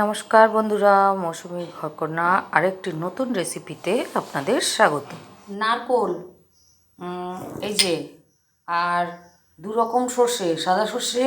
নমস্কার বন্ধুরা, মৌসুমি ঘরকন্যা আরেকটি নতুন রেসিপিতে আপনাদের স্বাগত। নারকোল। এই যে, আর দু রকম সর্ষে, সাদা সর্ষে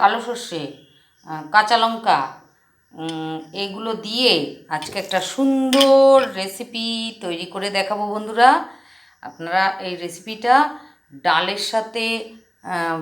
কালো সর্ষে কাঁচা লঙ্কা এগুলো দিয়ে আজকে একটা সুন্দর রেসিপি তৈরি করে দেখাবো বন্ধুরা। আপনারা এই রেসিপিটা ডালের সাথে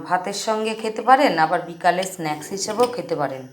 ভাতের সঙ্গে খেতে পারেন, আবার বিকালে স্ন্যাক্স হিসেবেও খেতে পারেন।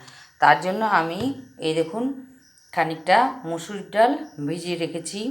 তার জন্য আমি এই দেখুন খানিকটা মুসুর ডাল ভিজিয়ে রেখেছি।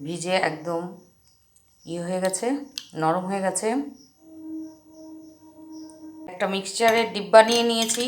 ভিজে একদম ইয়ে হয়ে গেছে, নরম হয়ে গেছে। একটা মিক্সচারের ডিব্বা নিয়ে নিয়েছি।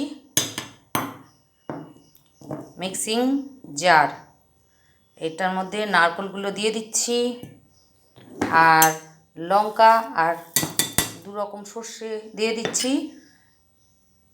মিক্সিং জার এটার মধ্যে নারকলগুলো দিয়ে দিচ্ছি। আর লঙ্কা আর দু রকম সর্ষে দিয়ে দিচ্ছি।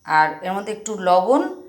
আর এর মধ্যে একটু লবণ,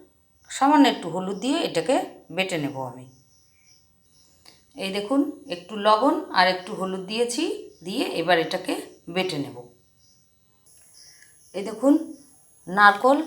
সামান্য একটু হলুদ দিয়ে এটাকে বেটে নেব আমি। এই দেখুন, একটু লবণ আর একটু হলুদ দিয়েছি, দিয়ে এবার এটাকে বেটে নেব। এই দেখুন, নারকল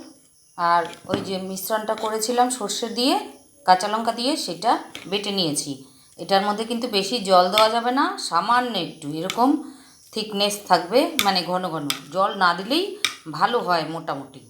আর ওই যে মিশ্রণটা করেছিলাম সর্ষে দিয়ে, কাঁচা লঙ্কা দিয়ে সেটা বেটে নিয়েছি। এটার মধ্যে কিন্তু বেশি জল দেওয়া যাবে না, সামান্য একটু, এরকম থিকনেস থাকবে মানে ঘন ঘন। জল না দিলেই ভালো হয় মোটামুটি।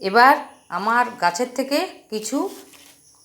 এবার আমার গাছের থেকে কিছু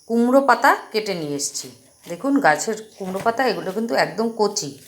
কুমড়ো পাতা কেটে নিয়ে এসেছি। দেখুন, গাছের কুমড়ো পাতা, এগুলো কিন্তু একদম কচি।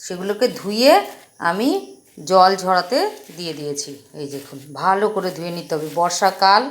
সেগুলোকে ধুয়ে আমি জল ঝরাতে দিয়ে দিয়েছি। এই দেখুন, ভালো করে ধুয়ে নিতে হবে। বর্ষাকাল,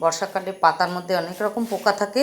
বর্ষাকালে পাতার মধ্যে অনেক রকম পোকা থাকে।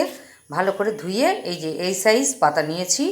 ভালো করে ধুয়ে এই যে, এই সাইজ পাতা নিয়েছি।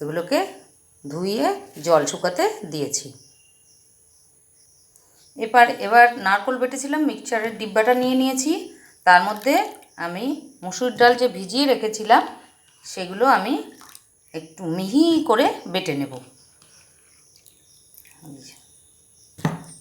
এগুলোকে ধুয়ে জল শুকাতে দিয়েছি। এবার এবার নারকোল বেটেছিলাম মিক্সচারের ডিব্বাটা নিয়ে নিয়েছি। তার মধ্যে আমি মুসুর ডাল যে ভিজিয়ে রেখেছিলাম, সেগুলো আমি একটু মিহি করে বেটে নেব।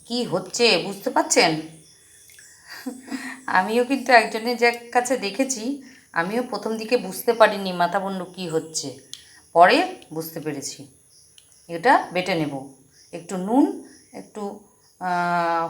কি হচ্ছে, বুঝতে পাচ্ছেন আমিও কিন্তু একজনের যে কাছে দেখেছি, আমিও প্রথম দিকে বুঝতে পারিনি মাথা বন্ধু কী হচ্ছে। পরে বুঝতে পেরেছি। এটা বেটে নেব। একটু নুন, একটু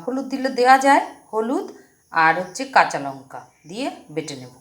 হলুদ দিলে দেওয়া যায়, হলুদ আর হচ্ছে কাঁচা লঙ্কা দিয়ে বেটে নেব।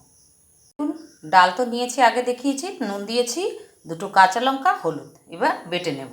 ডাল তো নিয়েছি, আগে দেখিয়েছি, নুন দিয়েছি, দুটো কাঁচা লঙ্কা, হলুদ, এবার বেটে নেব।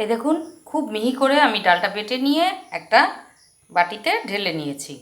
এই দেখুন, খুব মিহি করে আমি ডালটা বেটে নিয়ে একটা বাটিতে ঢেলে নিয়েছি।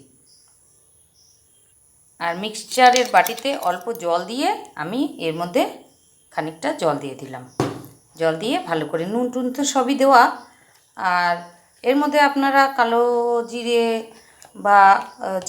আর মিক্সচারের বাটিতে অল্প জল দিয়ে আমি এর মধ্যে খানিকটা জল দিয়ে দিলাম। জল দিয়ে ভালো করে নুন টুন তো সবই দেওয়া। আর এর মধ্যে আপনারা কালো জিরে বা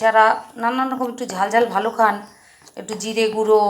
যারা নানান রকম একটু ঝাল ঝাল ভালো খান, একটু জিরে গুঁড়ো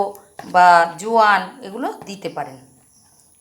বা জোয়ান এগুলো দিতে পারেন।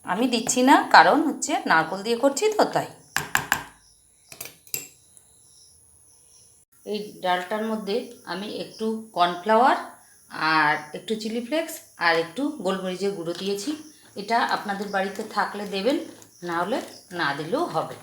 আমি দিচ্ছি না, কারণ হচ্ছে নারকল দিয়ে করছি তো, তাই। এই ডালটার মধ্যে আমি একটু কর্নফ্লাওয়ার আর একটু চিলি ফ্লেক্স আর একটু গোলমরিচের গুঁড়ো দিয়েছি। এটা আপনাদের বাড়িতে থাকলে দেবেন, না হলে না দিলেও হবে।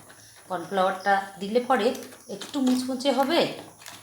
কর্নফ্লাওয়ারটা দিলে পরে একটু মুচমুচে হবে।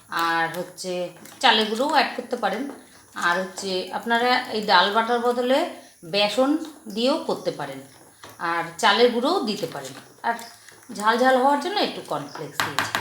আর হচ্ছে চালের গুঁড়োও অ্যাড করতে পারেন। আর হচ্ছে আপনারা এই ডাল বাটার বদলে বেসন দিয়েও করতে পারেন। আর চালের গুঁড়োও দিতে পারেন। আর ঝাল ঝাল হওয়ার জন্য একটু কর্নফ্লেক্স দিয়েছি।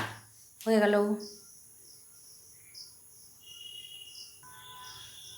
হয়ে গেল।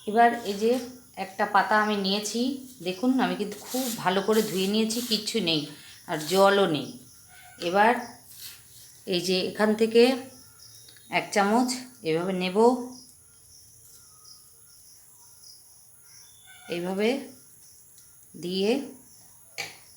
এবার এই যে একটা পাতা আমি নিয়েছি, দেখুন, আমি কিন্তু খুব ভালো করে ধুয়ে নিয়েছি, কিচ্ছু নেই। আর জলও নেই। এবার এই যে এখান থেকে এক চামচ এভাবে নেব। এইভাবে দিয়ে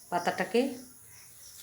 পাতাটাকে,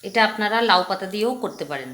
এটা আপনারা লাউ পাতা দিয়েও করতে পারেন।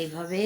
এইভাবে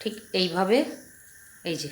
ঠিক এইভাবে, এই যে,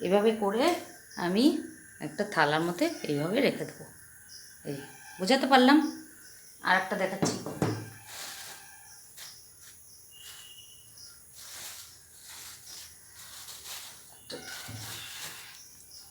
এভাবে করে আমি একটা থালার মধ্যে এইভাবে রেখে দেবো। এই বোঝাতে পারলাম? আর একটা দেখাচ্ছি।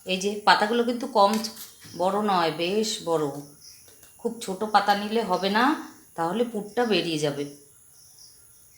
এই যে, পাতাগুলো কিন্তু কম বড় নয়, বেশ বড়। খুব ছোট পাতা নিলে হবে না, তাহলে পুরটা বেরিয়ে যাবে।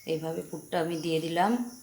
এইভাবে পুরটা আমি দিয়ে দিলাম।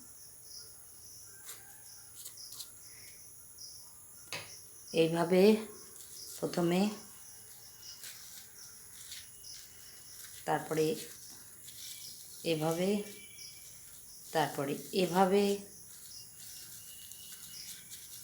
এইভাবে প্রথমে তারপরে এভাবে তারপরে এভাবে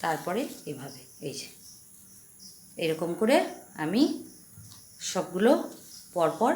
তারপরে এভাবে, এই যে। এরকম করে আমি সবগুলো পরপর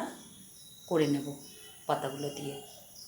করে নেব পাতাগুলো দিয়ে,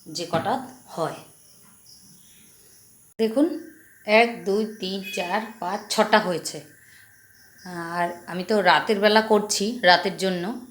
যে কটা হয়। দেখুন, এক, দুই, তিন, চার, পাঁচ, ছটা হয়েছে। আর আমি তো রাতের বেলা করছি, রাতের জন্য।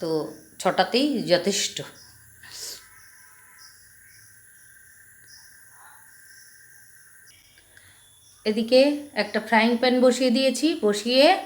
তো ছটাতেই যথেষ্ট। এদিকে একটা ফ্রাইং প্যান বসিয়ে দিয়েছি, বসিয়ে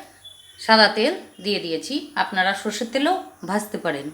সাদা তেল দিয়ে দিয়েছি। আপনারা সর্ষের তেলও ভাজতে পারেন।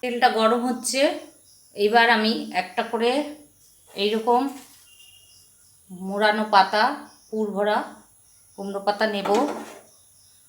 তেলটা গরম হচ্ছে। এইবার আমি একটা করে এইরকম মোড়ানো পাতা, পুর ভরা কুমড়ো পাতা নেব।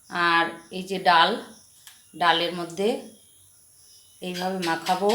আর এই যে ডাল, ডালের মধ্যে এইভাবে মাখাবো।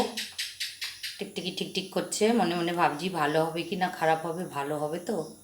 টিকটিকি টিকটিক করছে, মনে মনে ভাবছি ভালো হবে কি না, খারাপ হবে, ভালো হবে তো।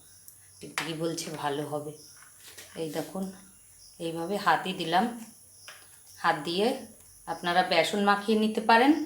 টিকটিকি বলছে ভালো হবে। এই দেখুন, এইভাবে হাতই দিলাম। হাত দিয়ে আপনারা বেসন মাখিয়ে নিতে পারেন।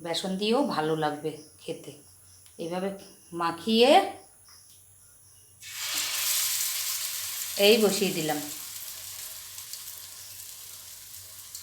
বেসন দিয়েও ভালো লাগবে খেতে। এইভাবে মাখিয়ে এই বসিয়ে দিলাম।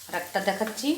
আর একটা দেখাচ্ছি।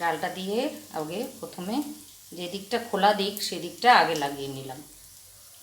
ডালটা দিয়ে আগে প্রথমে যে দিকটা খোলা দিক সেদিকটা আগে লাগিয়ে নিলাম,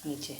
নিচে।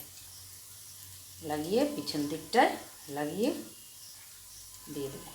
লাগিয়ে পিছন দিকটায় লাগিয়ে দিয়ে দেব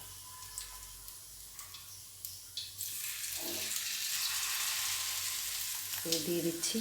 দিয়ে দিচ্ছি।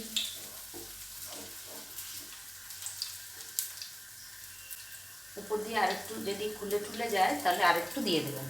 উপর দিয়ে আরেকটু যদি খুলে টুলে যায়, তাহলে আরেকটু দিয়ে দেবেন।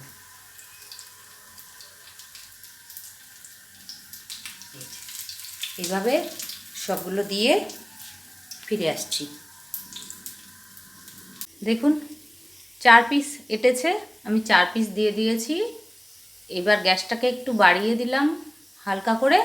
এইভাবে সবগুলো দিয়ে ফিরে আসছি। দেখুন, চার পিস এটেছে, আমি চার পিস দিয়ে দিয়েছি। এবার গ্যাসটাকে একটু বাড়িয়ে দিলাম হালকা করে।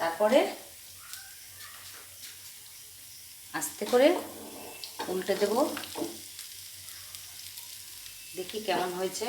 তারপরে আস্তে করে উল্টে দেব। দেখি কেমন হয়েছে।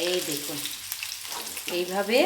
এই দেখুন, এইভাবে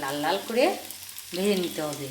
লাল লাল করে ভেজে নিতে হবে।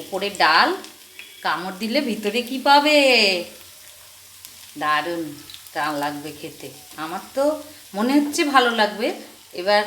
ওপরে ডাল, কামড় দিলে ভিতরে কি পাবে? দারুণ টান লাগবে খেতে। আমার তো মনে হচ্ছে ভালো লাগবে। এবার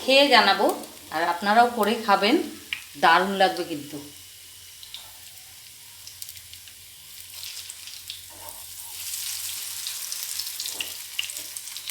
খেয়ে জানাব। আর আপনারাও করে খাবেন। দারুণ লাগবে কিন্তু।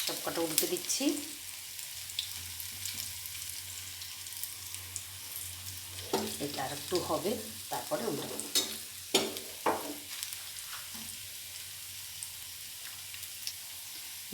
সব কটা দিচ্ছি। এটা আর একটু হবে, তারপরে দেবো।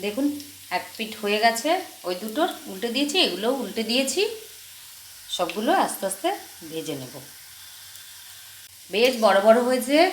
দেখুন এক পিঠ হয়ে গেছে, ওই দুটোর উল্টে দিয়েছি, এগুলোও উল্টে দিয়েছি। সবগুলো আস্তে আস্তে ভেজে নেব। বেশ বড় বড় হয়েছে,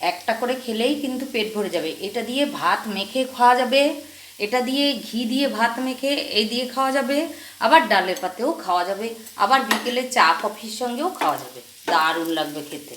একটা করে খেলেই কিন্তু পেট ভরে যাবে। এটা দিয়ে ভাত মেখে খাওয়া যাবে, এটা দিয়ে ঘি দিয়ে ভাত মেখে, এই দিয়ে খাওয়া যাবে, আবার ডালের পাতেও খাওয়া যাবে, আবার বিকেলে চা, কফির সঙ্গেও খাওয়া যাবে। দারুণ লাগবে খেতে।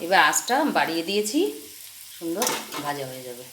এবার আঁচটা বাড়িয়ে দিয়েছি, সুন্দর ভাজা হয়ে যাবে।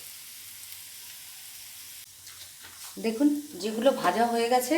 দেখুন, যেগুলো ভাজা হয়ে গেছে,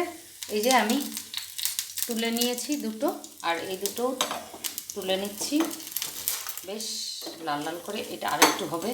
এই যে আমি তুলে নিয়েছি দুটো, আর এই দুটো তুলে নিচ্ছি। বেশ, লাল লাল করে এটা আরেকটু হবে।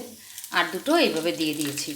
আর দুটো এইভাবে দিয়ে দিয়েছি।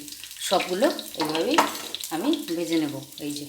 সবগুলো এইভাবেই আমি ভেজে নেব, এই যে।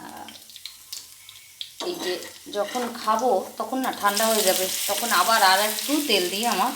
আর এই যে যখন খাব, তখন না ঠান্ডা হয়ে যাবে, তখন আবার আর একটু তেল দিয়ে আমার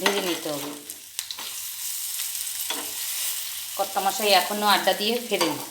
ভেজে নিতে হবে। কর্তামশাই এখনও আড্ডা দিয়ে ফেরেনি।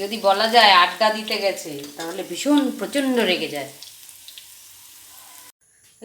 যদি বলা যায় আড্ডা দিতে গেছে, তাহলে ভীষণ প্রচণ্ড রেগে যায়।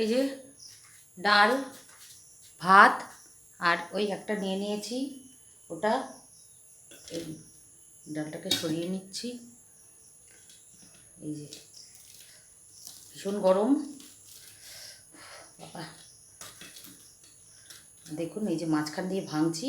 এই যে ডাল, ভাত, আর ওই একটা নিয়ে নিয়েছি। ওটা এই ডালটাকে সরিয়ে নিচ্ছি। এই যে ভীষণ গরম। দেখুন, এই যে মাঝখান দিয়ে ভাঙছি,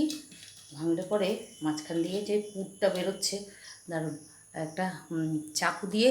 ভাঙলে পরে মাঝখান দিয়ে যে পুরটা বেরোচ্ছে, দারুণ। একটা চাকু দিয়ে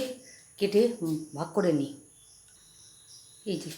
কেটে ভাগ করে নিই। এই যে,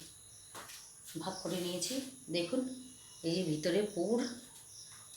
ভাগ করে নিয়েছি। দেখুন, এই যে ভিতরে পুর,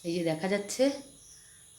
এই যে দেখা যাচ্ছে,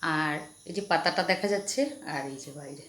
আর এই যে পাতাটা দেখা যাচ্ছে, আর এই যে বাইরে,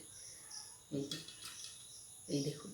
এই যে, এই দেখুন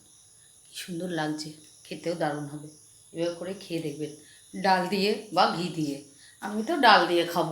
সুন্দর লাগছে, খেতেও দারুণ হবে। এভাবে করে খেয়ে দেখবেন। ডাল দিয়ে বা ঘি দিয়ে আমি তো ডাল দিয়ে খাব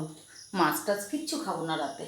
মাছ টাছ কিচ্ছু খাব না রাতে